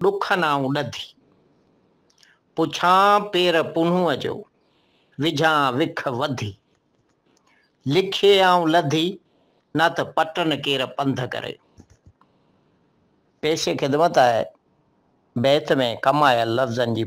ॾुखन आऊँ ॾधी पुछां पेर जो विख वधी। लिखे लधी न त पटन केर पंध करे। पेशे ख़िदमत बैत में कमायल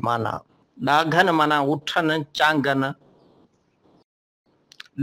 माना। ॾाघन माना उठनि चांगनि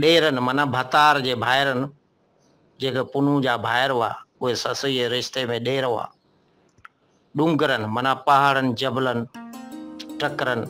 ॾेरनि माना भतार जे जेके पुनू जा भाइर हुआ, उहे ससुई जे रिश्ते में ॾेर हुआ। ॾूंगरनि माना पहाड़नि, जबलनि, टकरनि,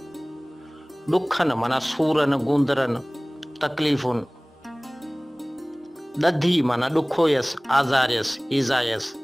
ॾुखनि माना सूरनि, गुंदरनि, तकलीफ़ुनि। ॾधी माना ॾुखो यसि आज़ारियसि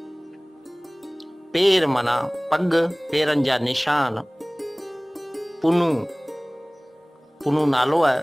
पेर माना पग, पेरनि जा निशान। पुनू पुनू नालो आहे,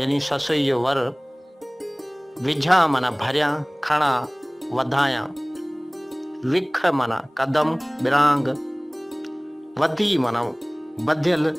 यानी ससुई जो वर। विझा माना भरियाँ खणा, वधायां। विख माना कदम बिरांग, वधी माना बधियल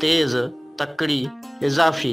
तेज़, तकड़ी, इज़ाफ़ी,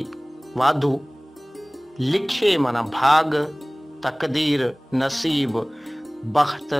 वाधू। लिखे माना भाग, तकदीर, नसीब, बख़्त।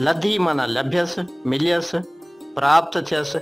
लधी माना लभियसि, मिलियसि, प्राप्त थियसि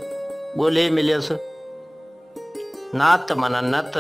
ॻोल्हे मिलियसि। नात माना नत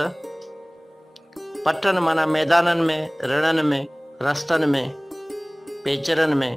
पटन माना मैदाननि में, रणनि में, रस्तनि में, पेचरनि में।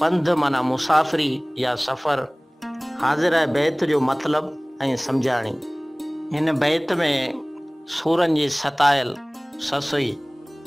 पंध माना मुसाफ़िरी या सफ़र। हाज़िर बैत जो मतिलबु ऐं सम्झाणी। हिन बैत में सूरनि जी सतायल ससुई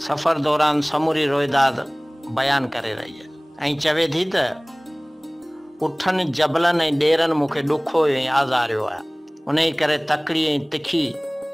सफ़र दौरान समूरी रोइदाद बयानु करे रही आहे ऐं चवे थी त, उठनि, जबलनि ऐं ॾेरनि मूंखे ॾुखो ऐं आज़ारियो आहे। उन करे तकड़ी ऐं तिखी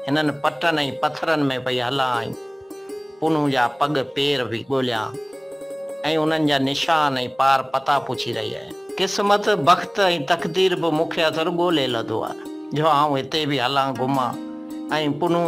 हिननि पटनि पथरनि में पई हलां पुनू जा पग पेर बि ॻोल्हियाँ जा निशान पार पता पुछी रही आहे क़िस्मत बख़्त तक़दीर बि मूंखे असरु ॻोल्हे लधो जो आउं हिते बि हलां घुमां पुनू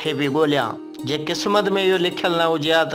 खे बि ॻोल्हियाँ। जे क़िस्मत में इहो लिखियलु न हुजे हा त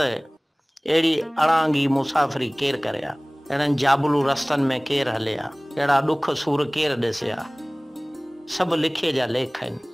अहिड़ी अड़ांगी मुसाफ़िरी केरु करे हा अहिड़नि जाबलू में केरु हले हा अहिड़ा सूर केरु ॾिसे हा सभु लिखे जा लेख आहिनि।